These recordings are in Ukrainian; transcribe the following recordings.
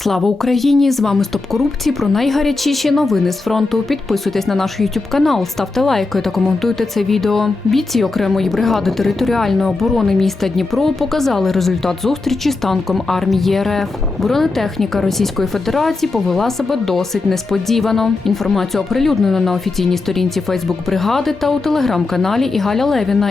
Слава Україні! З вами Стоп корупції про найгарячіші новини з фронту. Підписуйтесь на наш YouTube канал, ставте лайки та коментуйте це відео. Бійці окремої бригади територіальної оборони міста Дніпро показали результат зустрічі з танком армії РФ. Бронетехніка Російської Федерації повела себе досить несподівано. Інформацію оприлюднено на офіційній сторінці Фейсбук бригади та у телеграм-каналі Ігаля Левіна,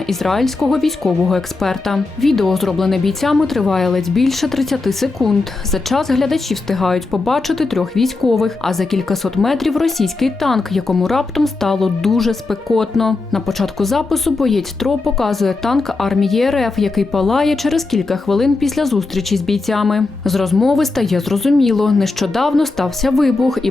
ізраїльського військового експерта. Відео зроблене бійцями триває ледь більше 30 секунд. За час глядачі встигають побачити трьох військових, а за кількасот метрів російський танк, якому раптом стало дуже спекотно. На початку запису боєць ТРО показує танк армії РФ, який палає через кілька хвилин після зустрічі з бійцями. З розмови стає зрозуміло, нещодавно стався вибух, і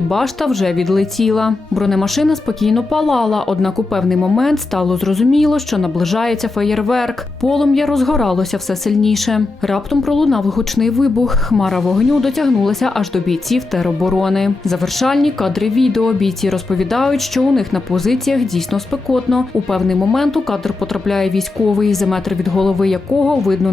башта вже відлетіла. Бронемашина спокійно палала, однак у певний момент стало зрозуміло, що наближається феєрверк. Полум'я розгоралося все сильніше. Раптом пролунав гучний вибух. Хмара вогню дотягнулася аж до бійців тероборони. Завершальні кадри відео бійці розповідають, що у них на позиціях дійсно спекотно. У певний момент у кадр потрапляє військовий, за метр від голови якого видно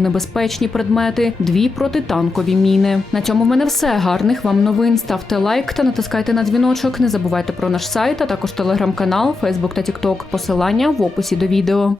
небезпечні предмети, дві протитанкові міни. На цьому в мене все. Гарних вам новин. Ставте лайк та натискайте на дзвіночок. Не забувайте про наш сайт, а також телеграм-канал, Фейсбук та Тікток. Посилання в описі до відео.